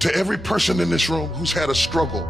To every person in this room who's had a struggle,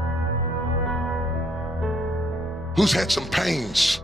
who's had some pains,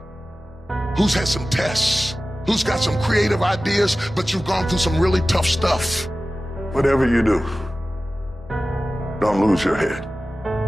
who's had some tests, who's got some creative ideas, but you've gone through some really tough stuff. Whatever you do, don't lose your head.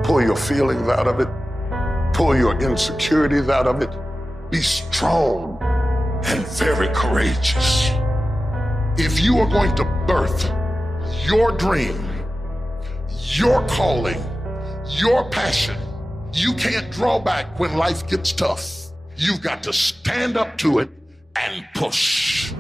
Pull your feelings out of it, pull your insecurities out of it. Be strong and very courageous. If you are going to birth your dream, your calling, your passion, you can't draw back when life gets tough. You've got to stand up to it and push.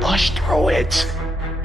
Push through it.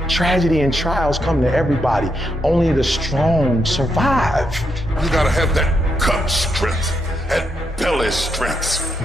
Tragedy and trials come to everybody. Only the strong survive. You gotta have that gut strength, that belly strength,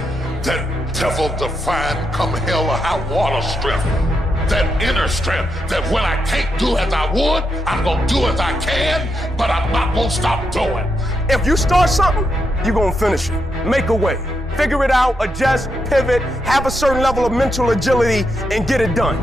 that devil defying come hell or high water strength that inner strength that when I can't do as I would, I'm gonna do as I can, but I'm not gonna stop doing. If you start something, you're gonna finish it. Make a way. Figure it out, adjust, pivot, have a certain level of mental agility, and get it done.